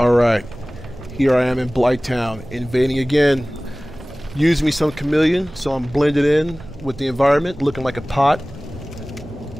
Alright, here I am in Blighttown, invading again. Use me some chameleon, so I'm blended in with the environment, looking like a pot.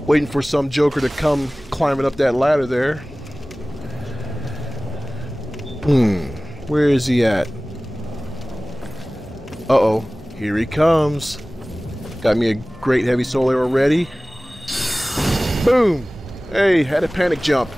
Waiting for some joker to come climbing up that ladder there. Hmm, where is he at? Uh-oh, here he comes. Got me a great heavy soul arrow ready. Boom! Hey, had a panic jump.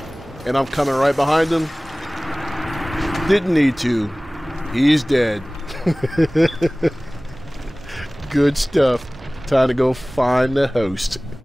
And I'm coming right behind him. Didn't need to. He's dead. Good stuff. Time to go find the host.